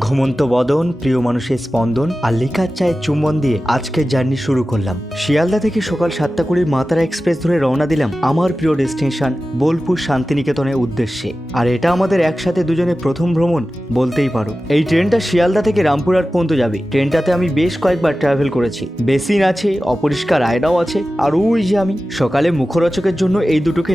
ঘুমন্ত বদন, প্রিয় মানুষের স্পন্দন আর লেখার চায়ে চুম্বন দিয়ে আজকের জার্নি শুরু করলাম। শিয়ালদা থেকে সকাল সাতটা কুড়ির মাতারা এক্সপ্রেস ধরে রওনা দিলাম আমার প্রিয় ডেস্টিনেশন বোলপুর শান্তিনিকেতনের উদ্দেশ্যে। আর এটা আমাদের একসাথে দুজনের প্রথম ভ্রমণ বলতেই পারো। এই ট্রেনটা শিয়ালদা থেকে রামপুরহাট পর্যন্ত যাবে। ট্রেনটাতে আমি বেশ কয়েকবার ট্রাভেল করেছি। বেসিন আছে, অপরিষ্কার আয়নাও আছে, আর ওই যে আমি, সকালে মুখরোচকের জন্য এই দুটোকে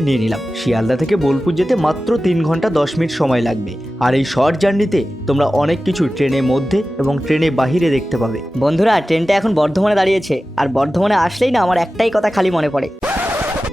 নিয়ে নিলাম। শিয়ালদা থেকে বোলপুর যেতে মাত্র তিন ঘণ্টা দশ মিনিট সময় লাগবে। আর এই শর্ট জার্নিতে তোমরা অনেক কিছু ট্রেনের মধ্যে এবং ট্রেনের বাহিরে দেখতে পাবে। বন্ধুরা ট্রেনটা এখন বর্ধমানে দাঁড়িয়েছে। আর বর্ধমানে আসলেই না আমার একটাই কথা খালি মনে পড়ে।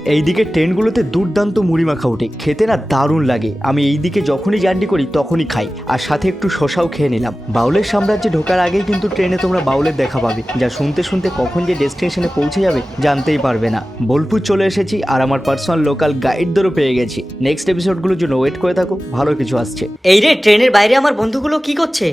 এইদিকে ট্রেনগুলোতে দুর্দান্ত মুড়ি মাখা ওঠে। খেতে না দারুণ লাগে। আমি এই দিকে যখনই জার্নি করি তখনই খাই। আর সাথে একটু শশাও খেয়ে নিলাম। বাউলের সাম্রাজ্যে ঢোকার আগেই কিন্তু ট্রেনে তোমরা বাউলের দেখা পাবে। যা শুনতে শুনতে কখন যে ডেস্টিনেশনে পৌঁছে যাবে জানতেই পারবে না। বোলপুর চলে এসেছি আর আমার পার্সোনাল লোকাল গাইডদেরও পেয়ে গেছি। নেক্সট এপিসোডগুলোর জন্য ওয়েট করে থাকো ভালো কিছু আসছে। এই রে ট্রেনের বাইরে আমার বন্ধুগুলো কি করছে?